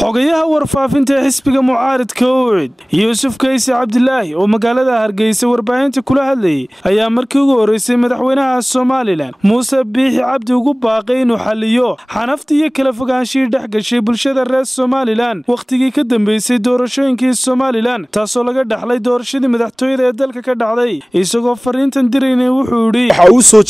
xogayaha warfaafinta ee xisbiga mucaaridka ucid yuusuf kayse cabdilaahi oo magaalada hargeysa warbaahinta kula hadlayay ayaa markii ugu horreysay madaxweynaha somalilan muuse biixi cabdi ugu baaqay inuu xaliyo xanaftii iyo kala fogaanshihii dhex gashay bulshada reer somalilan wakhtigii ka dambeysay doorashooyinkii somalilan taasoo laga dhaxlay doorashadii madaxtooyada ee dalka ka dhacday isagoo fariintan dirayna wuxuu idhi waxaa uu soo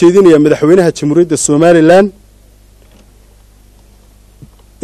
jeedinayaa madaxweynaha jamhuuriyadda somalilan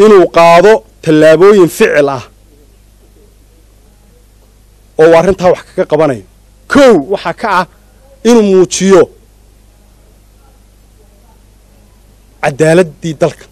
inuu qaado tallaabooyin ficil ah oo uu arrintaa wax kaga qabanayo. Kow waxaa ka ah inuu muujiyo caddaaladdii dalka.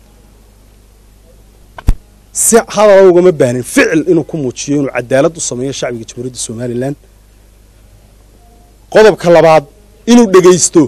Si hadala ugama baahnin ficil inuu ku muujiyo inuu cadaalad u sameeyo shacbiga jamhuuriyadda somalilan qodobka labaad inuu dhegaysto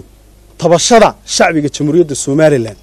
tabashada shacbiga jamhuuriyadda somalilan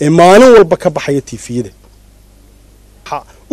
ee maalin walba ka baxaya tiifiyada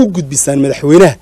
u gudbisaan madaxweynaha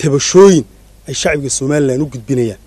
tabashooyin ay shacbiga somalilan u gudbinayaan.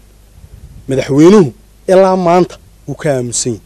Madaxweynuhu ilaa maanta wuu ka aamusan yahy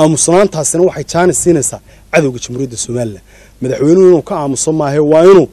aamusnaantaasina waxay jaanis siinaysaa cadowga jamhuuriyadda somalilan madaxweynuhu inuu ka aamuso maahe waa inuu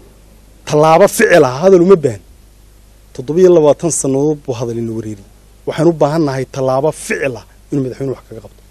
tallaabo ficil ah hadal uma baahan toddobiyo labaatan sannadood buu hadal wareeriyey waxaan u baahan nahay tallaabo ficil ah inuu madaxweynuhu wax kaga qabto.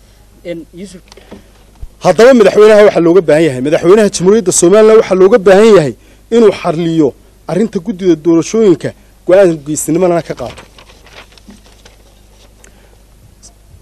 Haddaba madaxweynaha waxaa looga baahan yahay. Madaxweynaha jamhuuriyadda somalilan waxaa looga baahan yahay inuu xarliyo arrinta guddida doorashooyinka go'aan geesinimadana ka qaato.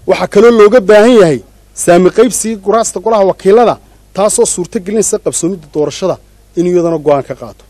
Waxaa kaloo looga baahan yahay saami qaybsigii guraasta golaha wakiilada taasoo suurto gelinaysa qabsoomidda doorashada inuu iyadana go'aan ka qaato.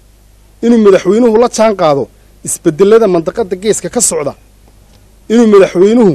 Inuu madaxweynuhu la jaan qaado isbedelada mandaqada geeska ka socda. Inuu madaxweynuhu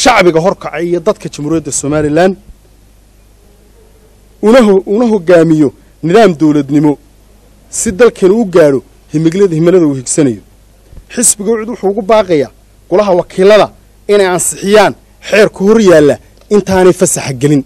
shacbiga horkacay iyo dadka jamhuuriyadda somalilan una hogaamiyo nidaam dowladnimo si dalkanu u gaadho himilada uu higsanayo. Xisbiga wuxuu ugu baaqayaa golaha wakiilada inay ansixiyaan xeerka hor yaalla intaanay fasaxa gelin.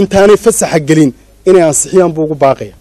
Intaanay fasaxa gelin inay ansixiyaan buu ugu baaqaya.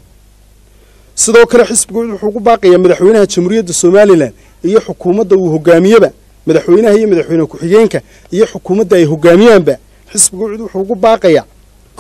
Sidoo kale xisbiga wuxuu ugu baaqayaa madaxweynaha jamhuuriyadda somalilan iyo xukuumadda uu hogaamiyeba madaxweynaha iyo madaxweyne ku-xigeenka iyo xukuumadda ay hogaamiyaanba xisbiga ucud wuxuu ugu baaqayaa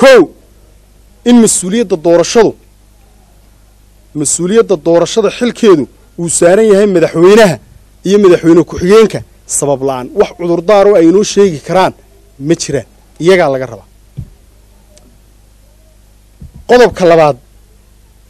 kow in mas'uuliyadda doorashadu mas'uuliyadda doorashada xilkeedu uu saaran yahay madaxweynaha iyo madaxweyne ku-xigeenka. Sabab la'aan wax cudurdaaro ay inoo sheegi karaan ma jiraan iyagaa laga rabaa. Qodobka labaad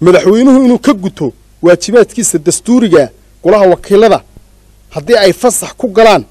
madaxweynuhu inuu ka guto waajibaadkiisa dastuurigaa golaha wakiilada. Haddii ay fasax ku galaan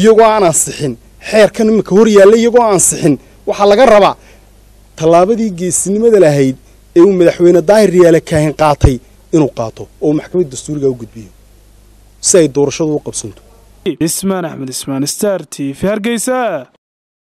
iyagoo aan ansixin xeerkan iminka hor yaalla iyagoo ansixin waxaa laga rabaa tallaabadii geesinimada lahayd ee uu madaxweyne daahir riyaale kaahin qaatay inuu qaato oo maxkamadda dastuuriga u gudbiyo. Si ay doorashadu u qabsanto